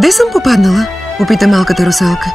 Къде съм попаднала? Попита малката русалка.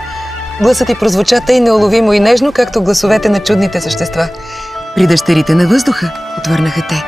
Гласът ти прозвуча тъй неуловимо и нежно, както гласовете на чудните същества. При дъщерите на въздуха, отвърнаха те.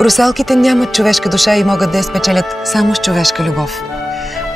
Русалките нямат човешка душа и могат да я спечелят само с човешка любов.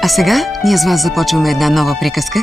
А сега ние с вас започваме една нова приказка,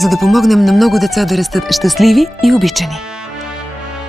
за да помогнем на много деца да растат щастливи и обичани.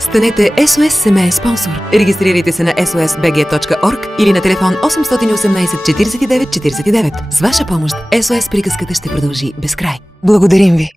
Станете SOS семейен спонсор. Регистрирайте се на sosbg.org или на телефон 818 49 49. С ваша помощ SOS приказката ще продължи безкрай. Благодарим ви!